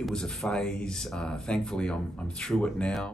It was a phase. Uh, thankfully, I'm, I'm through it now.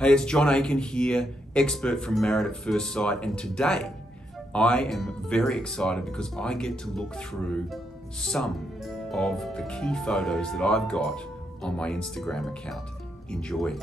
Hey, it's John Aiken here, expert from Married at First Sight, and today I am very excited because I get to look through some of the key photos that I've got on my Instagram account. Enjoy.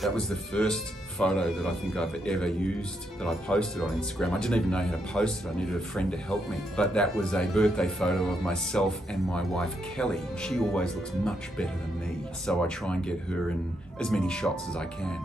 That was the first photo that I think I've ever used that I posted on Instagram. I didn't even know how to post it. I needed a friend to help me. But that was a birthday photo of myself and my wife Kelly. She always looks much better than me. So I try and get her in as many shots as I can.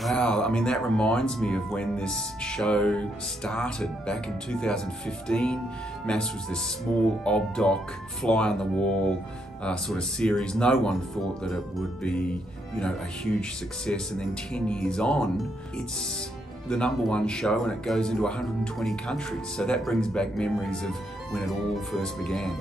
Wow, I mean, that reminds me of when this show started back in 2015. MAFS was this small obdoc, fly on the wall uh, sort of series. No one thought that it would be, you know, a huge success. And then 10 years on, it's the number one show and it goes into 120 countries. So that brings back memories of when it all first began.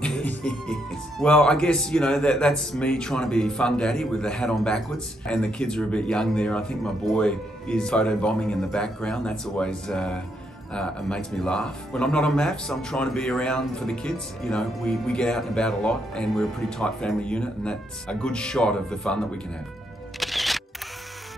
yes. Well, I guess, you know, that, that's me trying to be fun daddy with the hat on backwards. And the kids are a bit young there. I think my boy is photo bombing in the background. That's always uh, uh, it makes me laugh. When I'm not on MAFS, I'm trying to be around for the kids. You know, we, we get out and about a lot and we're a pretty tight family unit and that's a good shot of the fun that we can have.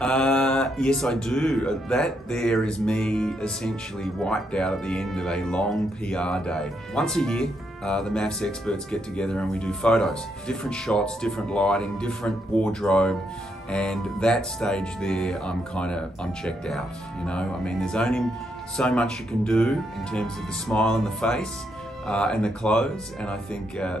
Uh, yes, I do. Uh, that there is me essentially wiped out at the end of a long PR day. Once a year, uh, the MAFS experts get together and we do photos. Different shots, different lighting, different wardrobe, and that stage there, I'm kind of, I'm checked out, you know? I mean, there's only so much you can do in terms of the smile on the face uh, and the clothes, and I think uh,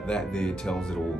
that there tells it all.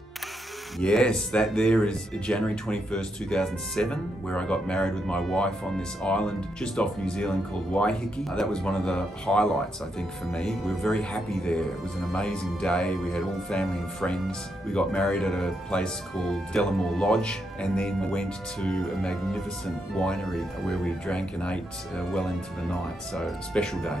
Yes, that there is January 21st, 2007, where I got married with my wife on this island just off New Zealand called Waiheke. Uh, that was one of the highlights, I think, for me. We were very happy there. It was an amazing day. We had all family and friends. We got married at a place called Delamore Lodge and then went to a magnificent winery where we drank and ate uh, well into the night. So, special day.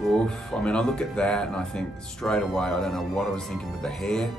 Oof, I mean, I look at that and I think straight away, I don't know what I was thinking with the hair.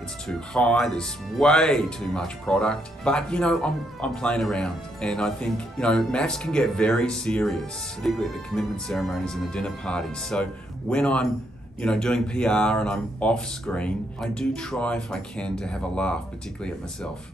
It's too high, there's way too much product. But you know, I'm, I'm playing around and I think, you know, MAFS can get very serious, particularly at the commitment ceremonies and the dinner parties. So when I'm you know, doing PR and I'm off screen, I do try if I can to have a laugh, particularly at myself.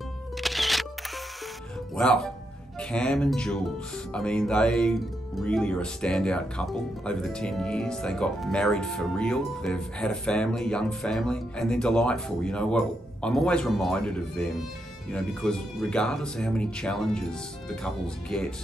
Well, Cam and Jules, I mean, they really are a standout couple over the 10 years. They got married for real. They've had a family, young family, and they're delightful. You know what? I'm always reminded of them, you know, because regardless of how many challenges the couples get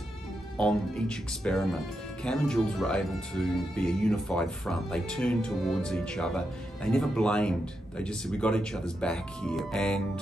on each experiment, Cam and Jules were able to be a unified front. They turned towards each other. They never blamed. They just said, we got each other's back here. And,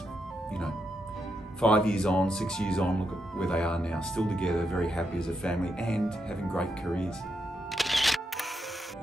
you know, five years on, six years on, look at where they are now, still together, very happy as a family and having great careers.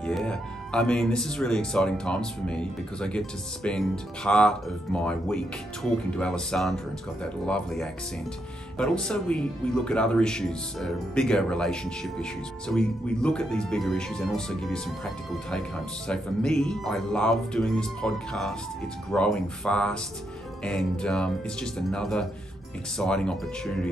Yeah, I mean, this is really exciting times for me because I get to spend part of my week talking to Alessandra. It's got that lovely accent. But also we, we look at other issues, uh, bigger relationship issues. So we, we look at these bigger issues and also give you some practical take-homes. So for me, I love doing this podcast. It's growing fast and um, it's just another exciting opportunity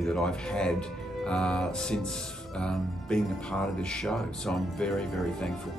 that I've had uh, since um, being a part of this show. So I'm very, very thankful.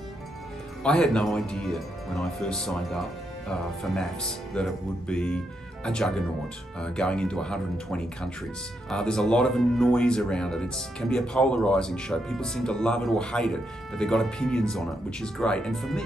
I had no idea when I first signed up uh, for MAFS that it would be a juggernaut uh, going into 120 countries. Uh, there's a lot of noise around it. It can be a polarizing show. People seem to love it or hate it, but they've got opinions on it, which is great. And for me,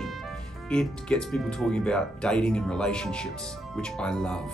it gets people talking about dating and relationships, which I love.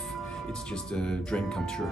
It's just a dream come true.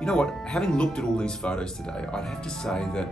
You know what, having looked at all these photos today, I'd have to say that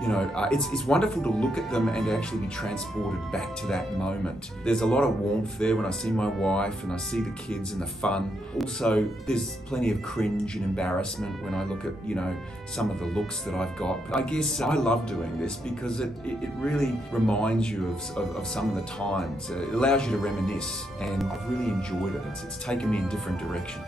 you know, uh, it's, it's wonderful to look at them and actually be transported back to that moment. There's a lot of warmth there when I see my wife and I see the kids and the fun. Also, there's plenty of cringe and embarrassment when I look at, you know, some of the looks that I've got. But I guess I love doing this because it, it, it really reminds you of, of, of, some of the times. It allows you to reminisce and I've really enjoyed it. It's, it's taken me in different directions.